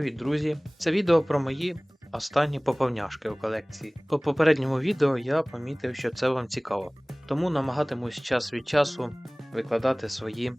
Привіт, друзі! Це відео про мої останні поповняшки у колекції. По попередньому відео я помітив, що це вам цікаво, тому намагатимусь час від часу викладати свої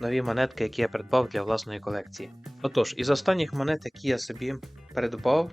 нові монетки, які я придбав для власної колекції. Отож, із останніх монет, які я собі придбав,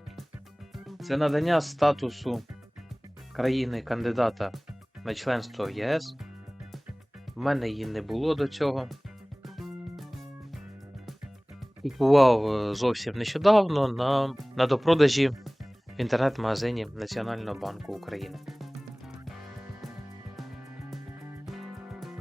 це надання статусу країни-кандидата на членство в ЄС. В мене її не було до цього. Купував е, зовсім нещодавно на, на допродажі в інтернет-магазині Національного банку України.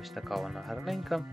Ось така вона гарненька.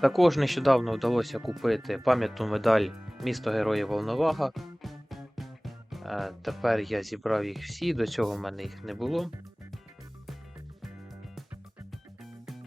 Також нещодавно вдалося купити пам'ятну медаль Місто Героїв Волновага. Е, Тепер я зібрав їх всі, до цього в мене їх не було.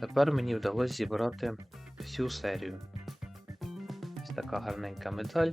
Тепер мені вдалося зібрати всю серію. Ось така гарненька медаль.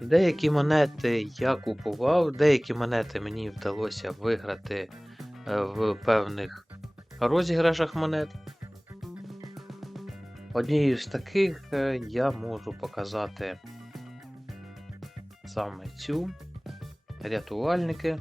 Деякі монети я купував, деякі монети мені вдалося виграти е, в певних розіграшах монет. Однією з таких е, я можу показати саме цю рятувальники.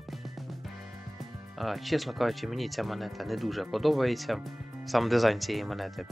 А, Чесно кажучи, мені ця монета не дуже подобається. Сам дизайн цієї монети.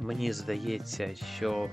Мені здається, що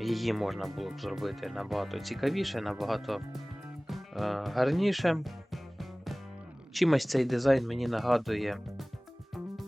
її можна було б зробити набагато цікавіше, набагато е, гарніше. Чимось цей дизайн мені нагадує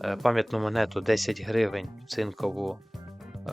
е, пам'ятну монету 10 гривень цинкову е,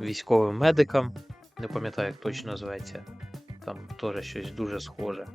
військовим медикам. Не пам'ятаю, як точно зветься. Там теж щось дуже схоже.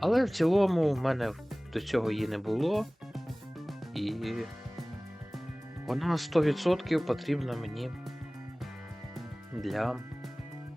Але в цілому в мене до цього її не було. І вона 100% потрібна мені для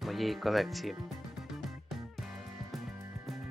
моєї колекції.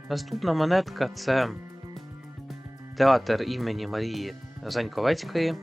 Наступна монетка це театр імені Марії Заньковецької.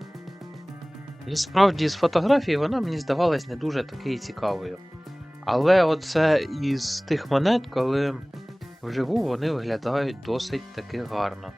І справді з фотографії вона мені здавалась не дуже такою цікавою. Але оце із тих монет, коли вживу вони виглядають досить таки гарно.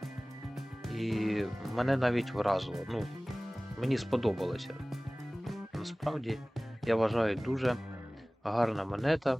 І мене навіть вразило. Ну, мені сподобалося. Насправді, я вважаю дуже гарна монета.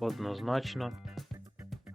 Однозначно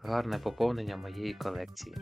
гарне поповнення моєї колекції.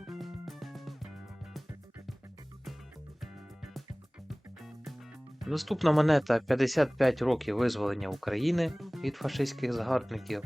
Наступна монета 55 років визволення України від фашистських загарбників.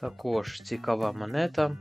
Також цікава монета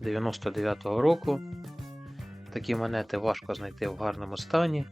99-го року. Такі монети важко знайти в гарному стані.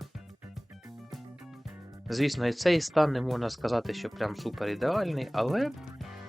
Звісно, і цей стан не можна сказати, що прям супер ідеальний, але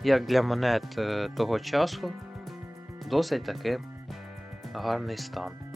як для монет е, того часу досить таки гарний стан.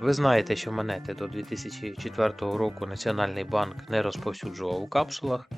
Ви знаєте, що монети до 2004 року Національний банк не розповсюджував у капсулах.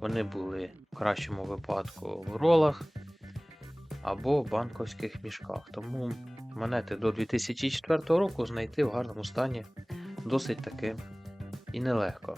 Вони були в кращому випадку в ролах або в банковських мішках. Тому монети до 2004 року знайти в гарному стані досить таки і нелегко.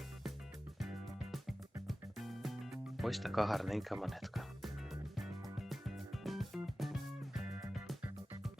Ось така гарненька монетка.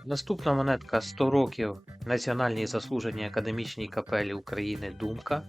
Наступна монетка 100 років Національній заслуженій академічній капелі України Думка.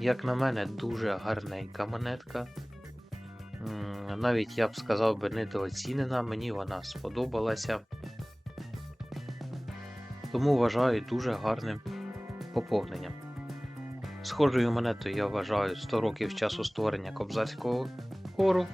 Як на мене, дуже гарненька монетка. Навіть я б сказав би недооцінена, мені вона сподобалася. Тому вважаю дуже гарним поповненням. Схожою монетою я вважаю 100 років часу створення кобзарського хору.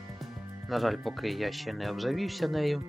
На жаль, поки я ще не обзавівся нею.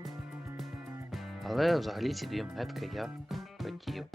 Але взагалі ці дві монетки я хотів.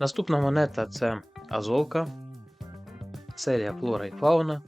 Наступна монета це Азовка. Серія Флора і Фауна.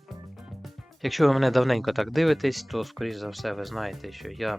Якщо ви мене давненько так дивитесь, то, скоріш за все, ви знаєте, що я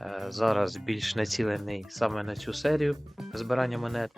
е, зараз більш націлений саме на цю серію збирання монет.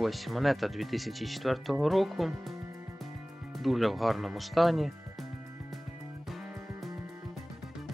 Ось монета 2004 року. Дуже в гарному стані.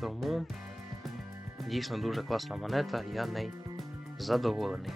Тому дійсно дуже класна монета, я нею задоволений.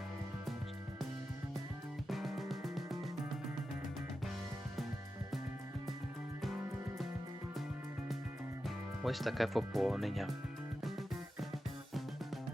Ось таке поповнення.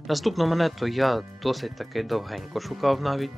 Наступну монету я досить таки довгенько шукав навіть,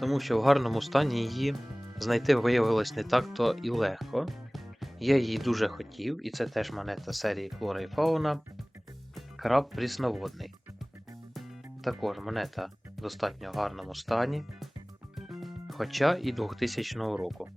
тому що в гарному стані її знайти виявилось не так-то і легко. Я її дуже хотів, і це теж монета серії Флора і Фауна. Краб прісноводний. Також монета в достатньо гарному стані, хоча і 2000 року.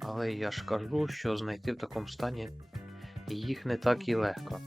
Але я ж кажу, що знайти в такому стані їх не так і легко.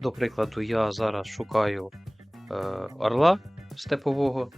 До прикладу, я зараз шукаю е, орла степового.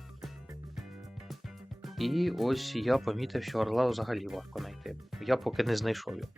І ось я помітив, що орла взагалі важко знайти. Я поки не знайшов його.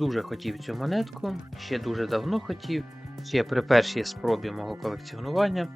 Дуже хотів цю монетку, ще дуже давно хотів. Ще при першій спробі мого колекціонування.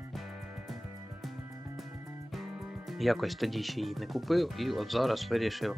Якось тоді ще її не купив, і от зараз вирішив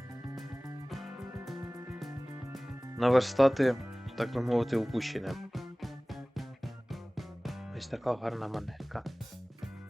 наверстати, так би мовити, упущене. Ось така гарна монетка.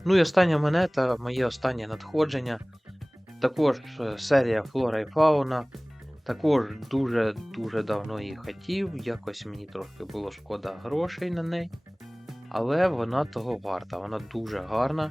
Ну і остання монета, моє останнє надходження. Також е, серія Флора і Фауна. Також дуже-дуже давно її хотів. Якось мені трохи було шкода грошей на неї. Але вона того варта. Вона дуже гарна.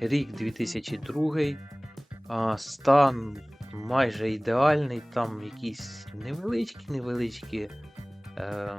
Рік 2002. Стан майже ідеальний. Там якісь невеличкі-невеличкі е,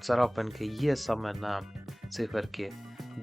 царапинки є саме на циферки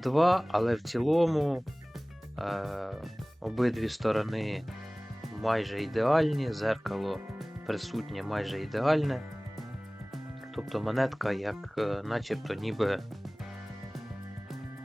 2, але в цілому е, обидві сторони майже ідеальні, зеркало присутнє майже ідеальне. Тобто монетка, як е, начебто ніби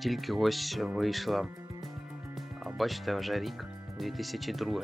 тільки ось вийшла. А бачите, вже рік 2002.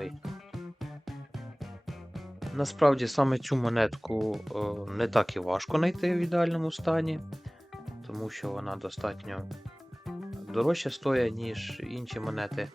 Насправді саме цю монетку е, не так і важко знайти в ідеальному стані, тому що вона достатньо дорожче стоїть, ніж інші монети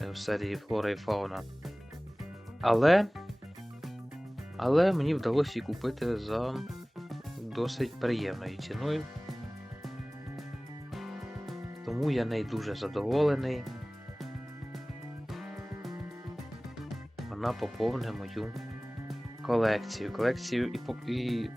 е, в серії Флора і Фауна. Але, але мені вдалося її купити за досить приємною ціною. Тому я нею дуже задоволений. Вона поповне мою колекцію. Колекцію і, і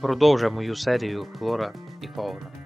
продовжує мою серію Флора і Фауна.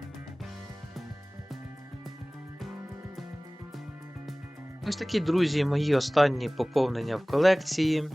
Ось такі, друзі, мої останні поповнення в колекції.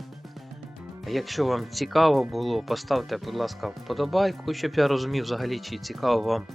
Якщо вам цікаво було, поставте, будь ласка, вподобайку, щоб я розумів взагалі, чи цікаво вам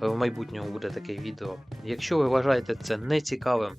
в майбутньому буде таке відео. Якщо ви вважаєте це нецікавим,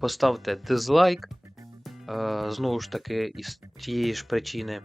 поставте дизлайк. Е, Знову ж таки, із тієї ж причини.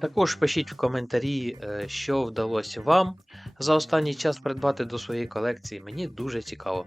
Також пишіть в коментарі, е, що вдалося вам за останній час придбати до своєї колекції. Мені дуже цікаво.